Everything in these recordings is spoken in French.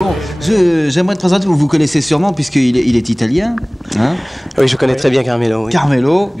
Bon, j'aimerais te présenter, vous vous connaissez sûrement puisqu'il est, il est italien. Hein oui, je connais très bien Carmelo. Carmelo.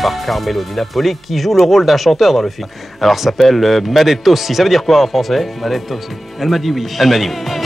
par Carmelo Di Napoli, qui joue le rôle d'un chanteur dans le film. Alors, s'appelle euh, Ça veut dire quoi en français? Madetto Si. Elle m'a dit oui. Elle m'a dit oui.